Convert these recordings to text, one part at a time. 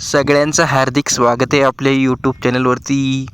सगळ्यांचं हार्दिक स्वागत आहे आपल्या यूट्यूब चॅनलवरती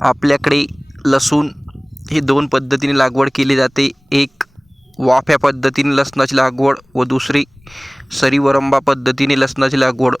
आपल्याकडे लसूण ही दोन पद्धतीने लागवड केली जाते. एक वाफ्या पद्धतीने लसणाची लागवड व दुसरी सरीवरंबा पद्धतीने लसणाची लागवड.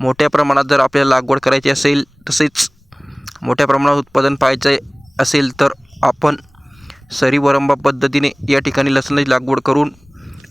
मोठ्या प्रमाणात जर आपल्याला लागवड करायची असेल तसेच मोठ्या प्रमाणात उत्पादन पाहायचे असेल तर आपण सरीवरंबा पद्धतीने या ठिकाणी लसणाची लागवड करून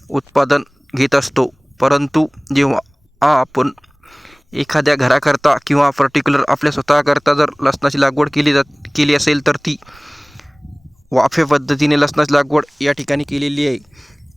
उत्पादन घेत असतो. परंतु जेव्हा आपण एखाद्या घराकरता किंवा पर्टिक्युलर आपल्या स्वतःकरता जर लसणाची लागवड केली जात केली असेल तर ती वाफे पद्धतीने लसणाची लागवड या ठिकाणी केलेली आहे.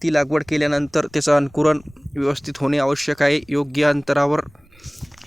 ती लागवड केल्यानंतर त्याचं अंकुरण व्यवस्थित होणे आवश्यक आहे. योग्य अंतरावर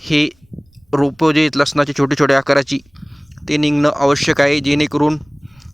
हे रोपं जे आहेत लसणाचे छोटे छोटे आकाराची ते निघणं आवश्यक आहे. जेणेकरून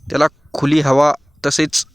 त्याला खुली हवा तसेच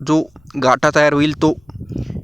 जो गाठा तयार होईल तो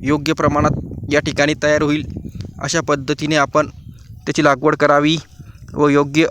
योग्य प्रमाणात या ठिकाणी तयार होईल. अशा पद्धतीने आपण त्याची लागवड करावी व योग्य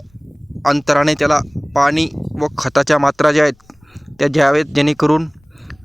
अंतराने त्याला पाणी व खताच्या मात्रा ज्या आहेत त्या द्यावेत जेणेकरून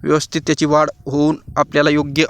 व्यवस्थित त्याची वाढ होऊन आपल्याला योग्य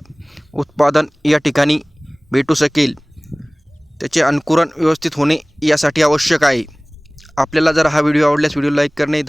उत्पादन या ठिकाणी भेटू शकेल. त्याचे अंकुरण व्यवस्थित होणे यासाठी आवश्यक आहे. आपल्याला जर हा व्हिडिओ आवडल्यास व्हिडिओ लाईक करणे